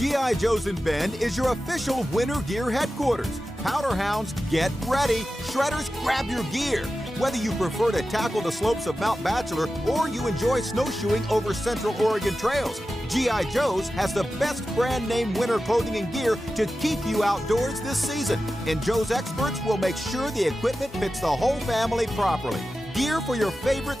G.I. Joe's in Bend is your official winter gear headquarters. Powder Hounds, get ready. Shredders, grab your gear. Whether you prefer to tackle the slopes of Mount Bachelor or you enjoy snowshoeing over Central Oregon trails, G.I. Joe's has the best brand name winter clothing and gear to keep you outdoors this season. And Joe's experts will make sure the equipment fits the whole family properly. Gear for your favorite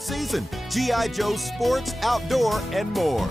season. G.I. Joe's Sports, Outdoor, and more.